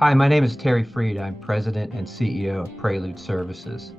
Hi, my name is Terry Freed. I'm President and CEO of Prelude Services.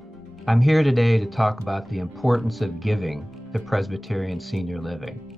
I'm here today to talk about the importance of giving to Presbyterian Senior Living.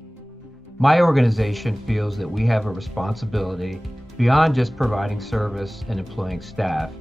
My organization feels that we have a responsibility beyond just providing service and employing staff,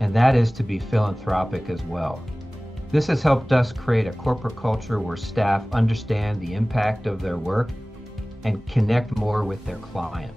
and that is to be philanthropic as well. This has helped us create a corporate culture where staff understand the impact of their work and connect more with their client.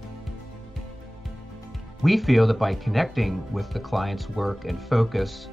We feel that by connecting with the client's work and focus,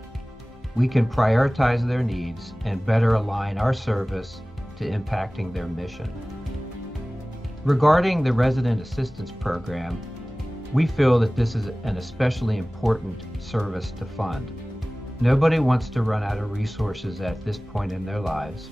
we can prioritize their needs and better align our service to impacting their mission. Regarding the Resident Assistance Program, we feel that this is an especially important service to fund. Nobody wants to run out of resources at this point in their lives.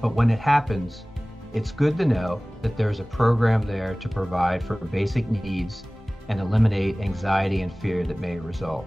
But when it happens, it's good to know that there's a program there to provide for basic needs and eliminate anxiety and fear that may result.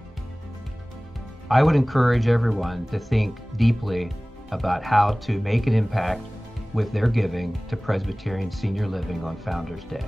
I would encourage everyone to think deeply about how to make an impact with their giving to Presbyterian Senior Living on Founders Day.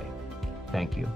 Thank you.